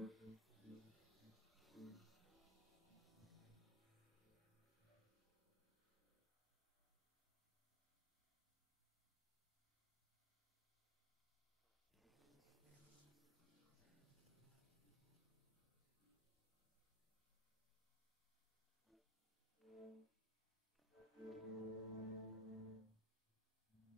Mm-hmm.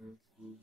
movement